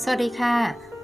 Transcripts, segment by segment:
สวัสดีค่ะ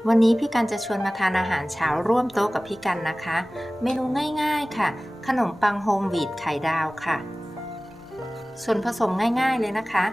วันนี้พี่กันจะชวนมาทานอาหารเช้าร่วมโต๊ะกับพี่กันนะคะ เมนูง่ายๆค่ะ ขนมปังโฮมวีดไข่ดาวค่ะ ส่วนผสมง่ายๆเลยนะคะ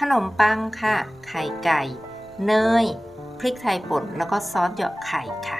ขนมปังค่ะ ไข่ไก่ เนย พริกไทยป่นแล้วก็ซอสเหยาะไข่ค่ะ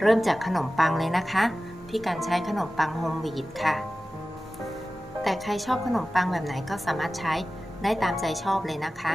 เริ่มจากขนมปังเลยนะคะ พี่กันใช้ขนมปังโฮมวีดค่ะ แต่ใครชอบขนมปังแบบไหนก็สามารถใช้ได้ตามใจชอบเลยนะคะ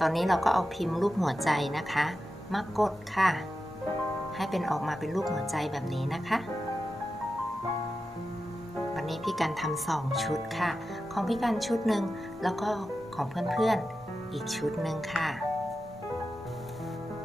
ตอนนี้เราก็เอาพิมพ์รูปหัวใจนะคะ มากดค่ะ ให้เป็นออกมาเป็นรูปหัวใจแบบนี้นะคะ วันนี้พี่กันทำสองชุดค่ะ ของพี่กันชุดหนึ่งแล้วก็ของเพื่อนๆอีกชุดหนึ่งค่ะ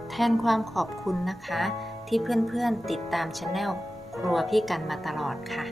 แทนความขอบคุณนะคะ ที่เพื่อนๆติดตามช anel ครัวพี่กันมาตลอดค่ะ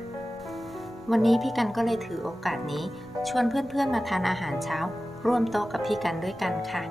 วันนี้พี่กันก็เลยถือโอกาสนี้ ชวนเพื่อนๆมาทานอาหารเช้า ร่วมโต๊ะกับพี่กันด้วยกันค่ะ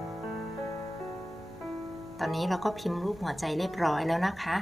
ตอนนี้เราก็พิมพ์รูปหัวใจเรียบร้อยแล้วนะคะ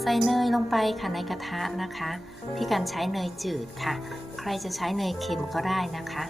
ใส่เนยลงไปค่ะในกระทะนะคะ พี่กันใช้เนยจืดค่ะ ใครจะใช้เนยเค็มก็ได้นะคะ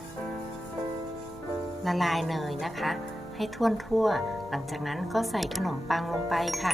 ละลายเนยนะคะ ให้ท่วนทั่ว หลังจากนั้นก็ใส่ขนมปังลงไปค่ะ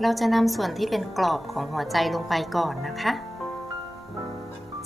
เราจะนำส่วนที่เป็นกรอบของหัวใจลงไปก่อนนะคะ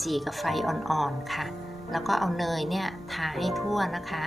จีกับไฟอ่อนๆค่ะ แล้วก็เอาเนยเนี่ยทาให้ทั่วนะคะ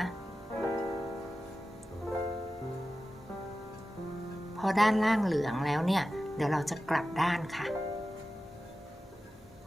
พอด้านล่างเหลืองแล้วเนี่ย เดี๋ยวเราจะกลับด้านค่ะ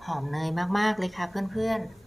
หอมเนยมาก ๆ เลยค่ะเพื่อน ๆ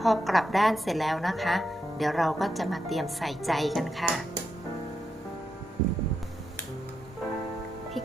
พอกลับด้านเสร็จแล้วนะคะ เดี๋ยวเราก็จะมาเตรียมใส่ใจกันค่ะ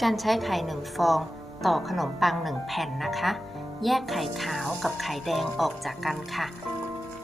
การใช้ไข่หนึ่งฟอง ต่อขนมปังหนึ่งแผ่นนะคะ แยกไข่ขาวกับไข่แดงออกจากกันค่ะ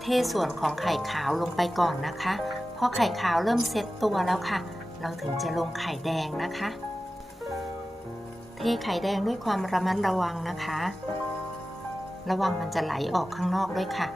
เทส่วนของไข่ขาวลงไปก่อนนะคะพอไข่ขาวเริ่มเซ็ตตัวแล้วค่ะ เราถึงจะลงไข่แดงนะคะ เทไข่แดงด้วยความระมัดระวังนะคะ ระวังมันจะไหลออกข้างนอกด้วยค่ะ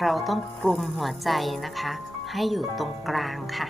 เราต้องกลุ่มหัวใจนะคะ ให้อยู่ตรงกลางค่ะ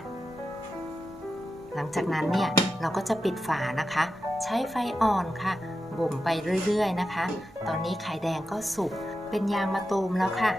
หลังจากนั้นเนี่ยเราก็จะปิดฝานะคะ ใช้ไฟอ่อนค่ะ บ่มไปเรื่อยๆนะคะ ตอนนี้ไข่แดงก็สุกเป็นยางมะตูมแล้วค่ะ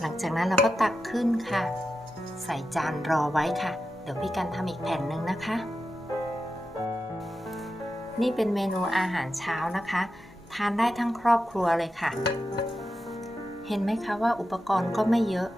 หลังจากนั้นเราก็ตักขึ้นค่ะ ใส่จานรอไว้ค่ะ เดี๋ยวพี่กันทำอีกแผ่นหนึ่งนะคะ นี่เป็นเมนูอาหารเช้านะคะ ทานได้ทั้งครอบครัวเลยค่ะ เห็นไหมคะว่าอุปกรณ์ก็ไม่เยอะ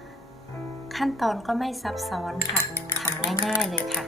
ขั้นตอนก็ไม่ซับซ้อนค่ะทำง่ายๆเลยค่ะ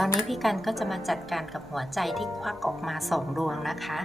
ตอนนี้พี่กันก็จะมาจัดการกับหัวใจที่ควักออกมาสองดวงนะคะ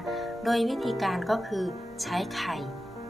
โดยวิธีการก็คือใช้ไข่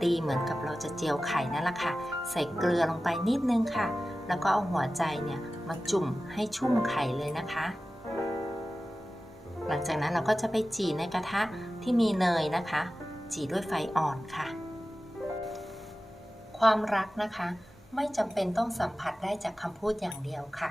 ตีเหมือนกับเราจะเจียวไข่นั่นแหละค่ะ ใส่เกลือลงไปนิดนึงค่ะ แล้วก็เอาหัวใจเนี่ยมาจุ่มให้ชุ่มไข่เลยนะคะ หลังจากนั้นเราก็จะไปจี่ในกระทะที่มีเนยนะคะ จี่ด้วยไฟอ่อนค่ะ ความรักนะคะ ไม่จำเป็นต้องสัมผัสได้จากคำพูดอย่างเดียวค่ะ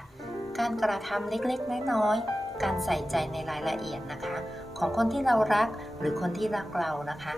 การกระทำเล็กๆ น้อยๆ การใส่ใจในรายละเอียดนะคะ ของคนที่เรารักหรือคนที่รักเรานะคะ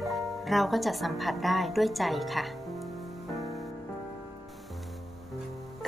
เราก็จะสัมผัสได้ด้วยใจค่ะ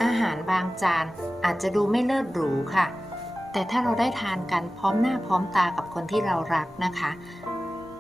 อาหารบางจานอาจจะดูไม่เลิศหรูค่ะ แต่ถ้าเราได้ทานกันพร้อมหน้าพร้อมตากับคนที่เรารักนะคะ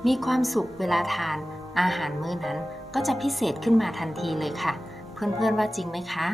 มีความสุขเวลาทานอาหารมื้อนั้นก็จะพิเศษขึ้นมาทันทีเลยค่ะ เพื่อนๆว่าจริงไหมคะ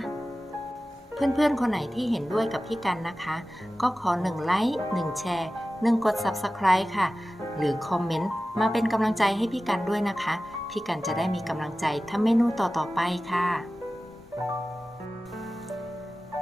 เพื่อนๆ คนไหนที่เห็นด้วยกับพี่กันนะคะ ก็ขอ1ไลค์1แชร์1กด Subscribe ค่ะ หรือคอมเมนต์มาเป็นกำลังใจให้พี่กันด้วยนะคะ พี่กันจะได้มีกำลังใจทำเมนูต่อๆไปค่ะ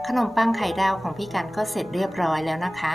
ขนมปังไข่ดาวของพี่กันก็เสร็จเรียบร้อยแล้วนะคะ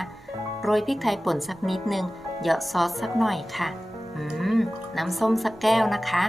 โรยพริกไทยป่นสักนิดนึงเหยาะซอสสักหน่อยค่ะ อืม น้ำส้มสักแก้วนะคะ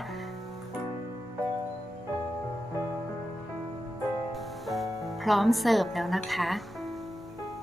พร้อมเสิร์ฟแล้วนะคะ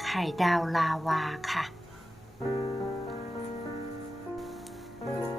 ไข่ดาวลาวาค่ะ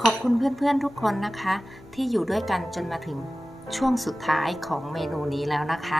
ขอบคุณเพื่อนๆทุกคนนะคะ ที่อยู่ด้วยกันจนมาถึงช่วงสุดท้ายของเมนูนี้แล้วนะคะ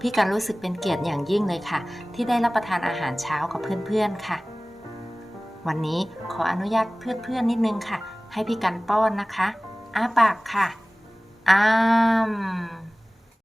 พี่กันรู้สึกเป็นเกียรติอย่างยิ่งเลยค่ะ ที่ได้รับประทานอาหารเช้ากับเพื่อนๆค่ะ วันนี้ขออนุญาตเพื่อนๆนิดนึงค่ะ ให้พี่กันป้อนนะคะ อ้าปากค่ะอ้าม